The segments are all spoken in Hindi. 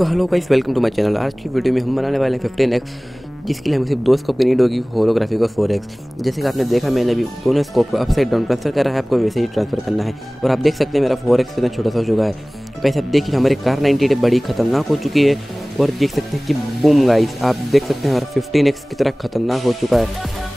दोस्तों hello guys welcome to my channel आज की वीडियो में हम बनाने वाले हैं फिफ्टीन एक्स जिसके लिए हमें सिर्फ़ दो स्कोप की नीड होगी होलोग्राफिक और फोर एक्स जैसे कि आपने देखा, मैंने अभी दोनों स्कोप को अपसाइड डाउन ट्रांसफ़र करा है, आपको वैसे ही ट्रांसफ़र करना है। और आप देख सकते हैं, मेरा फोर एक्स कितना छोटा सा हो चुका है। वैसे आप देखिए, हमारी कार नाइनटी बड़ी खतरनाक हो चुकी है। और देख सकते हैं कि बूम गाइस आप देख सकते हैं, हमारा फिफ्टीन एक्स कितना खतरनाक हो चुका है।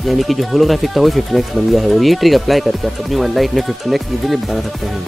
यानी कि जो होलोग्राफिक था वही फिफ्टीन एक्स बन गया है। और ये ट्रिक अप्लाई करके आप अपनी लाइट में फिफ्टीन एक्स इजीली बना सकते हैं।